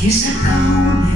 Kiss a down.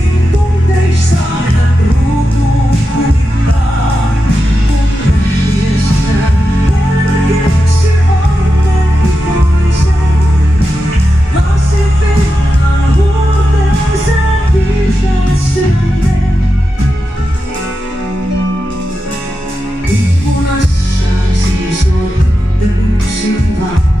tonight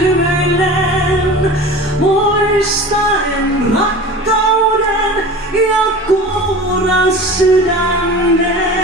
hymyilen. Muistaen rakkauden ja kuoran sydämen.